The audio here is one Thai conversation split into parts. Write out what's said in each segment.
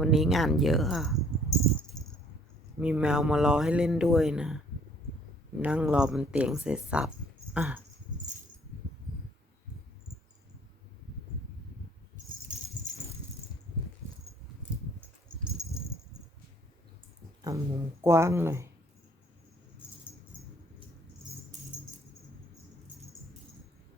วันนี้งานเยอะค่ะ มีแมวมารอให้เล่นด้วยนะ นั่งรอบนเตียงเสร็จสับ อะเอามุมกว้างหน่อย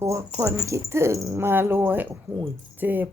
กลัวคนคิดถึงมารวย โอ้โห เจ็บ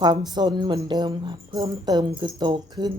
ความซนเหมือนเดิมค่ะ เพิ่มเติมคือโตขึ้น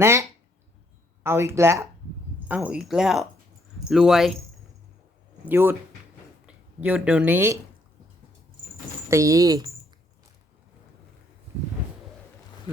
แนะ เอาอีกแล้ว เอาอีกแล้ว รวย หยุด หยุดเดี๋ยวนี้ ตี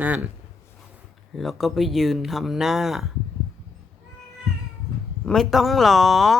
นั่น แล้วก็ไปยืนทำหน้า ไม่ต้องร้อง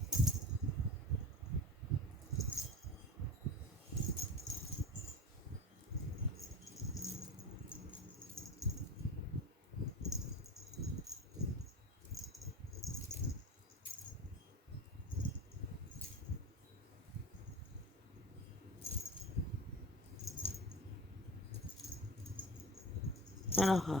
นั่นแหละค่ะ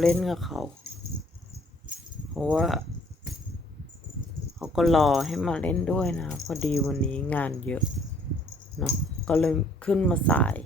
เล่นกับเขาเพราะว่าเขาก็รอให้มาเล่นด้วยนะ พอดีวันนี้งานเยอะเนาะก็เลยขึ้นมาสาย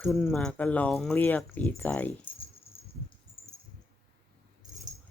ขึ้นมาก็ร้องเรียกดีใจ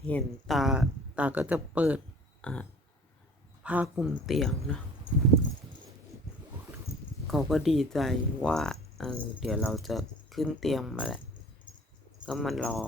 เห็นตาตาก็จะเปิดอะผ้าคลุมเตียงนะ เขาก็ดีใจว่า เออเดี๋ยวเราจะขึ้นเตียงมาแหละ ก็มันรอ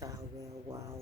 ตาแวววาว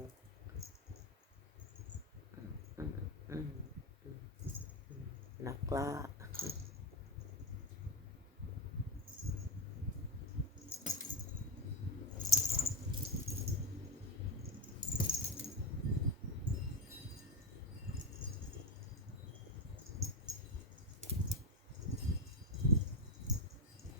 นักล่า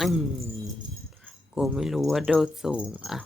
อืมกูไม่รู้ว่าโดดสูงอะ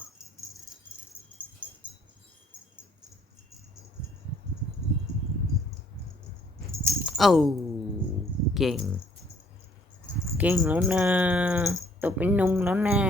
โอ้เก่ง เก่งแล้วนะตบเป็นนุ่มแล้วนะ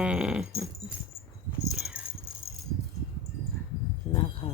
นะคะ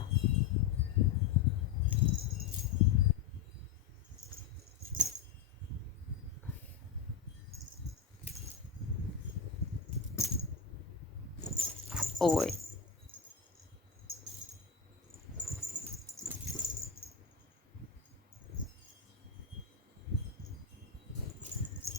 โอ้ย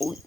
อุ้ย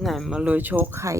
ไหนมาเลยโชว์ไข่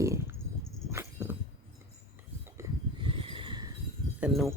สนุก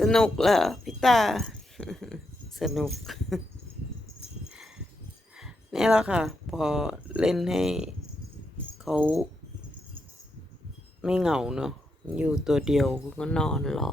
สนุกเหรอพี่ตา สนุก นี่แหละค่ะ พอเล่นให้ เขาไม่เหงาเนาะอยู่ตัวเดียวก็นอนรอ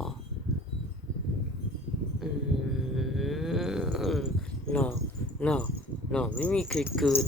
อืมหล่อหล่อหล่อไม่มีเคยเกิน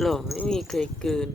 หล่อไม่มีเคยเกิน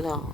หลอก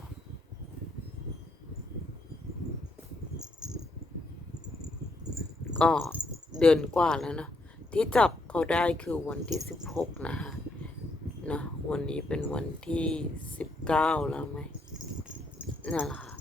ก็เดือนกว่าแล้วนะ ที่จับเขาได้คือวันที่สิบหกนะคะ นะวันนี้เป็นวันที่สิบเก้าแล้วไหมนั่นแหละค่ะ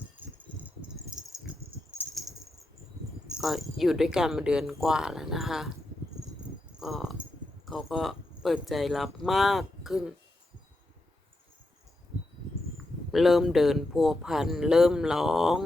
ก็อยู่ด้วยกันมาเดือนกว่าแล้วนะคะ ก็เขาก็เปิดใจรับมากขึ้น เริ่มเดินพัวพัน เริ่มร้อง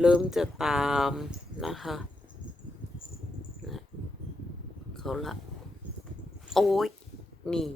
เริ่มจะตามนะคะนะเขาละ โอ้ยนี่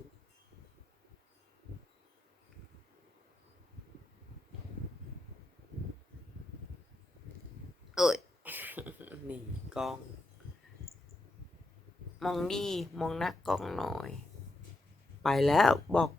เอ้ยนี่กล้อง มองดีมองหน้ากล้องหน่อย ไปแล้วบอก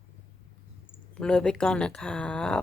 เลยไปก่อนนะครับ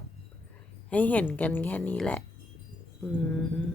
ให้เห็นกันแค่นี้แหละ อืม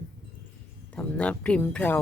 ทำหน้าพริมเพรา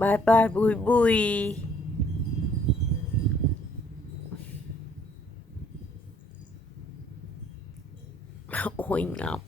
บายบายบุยบุย โอ้ยงับ